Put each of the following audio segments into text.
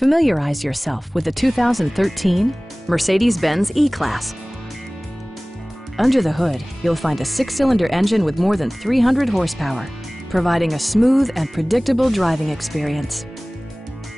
Familiarize yourself with the 2013 Mercedes-Benz E-Class. Under the hood, you'll find a six-cylinder engine with more than 300 horsepower, providing a smooth and predictable driving experience.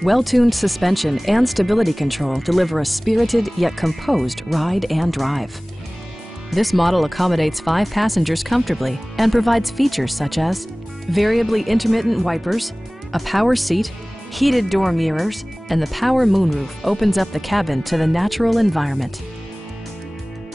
Well-tuned suspension and stability control deliver a spirited yet composed ride and drive. This model accommodates five passengers comfortably and provides features such as variably intermittent wipers, a power seat, heated door mirrors, and the power moonroof opens up the cabin to the natural environment.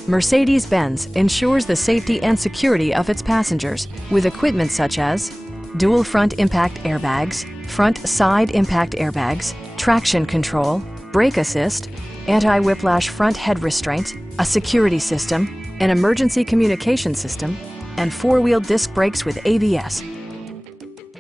Mercedes-Benz ensures the safety and security of its passengers with equipment such as dual front impact airbags, front side impact airbags, traction control, brake assist, anti-whiplash front head restraint, a security system, an emergency communication system, and four-wheel disc brakes with ABS.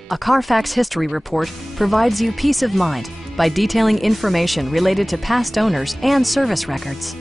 A Carfax history report provides you peace of mind by detailing information related to past owners and service records.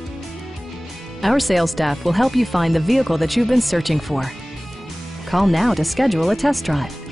Our sales staff will help you find the vehicle that you've been searching for. Call now to schedule a test drive.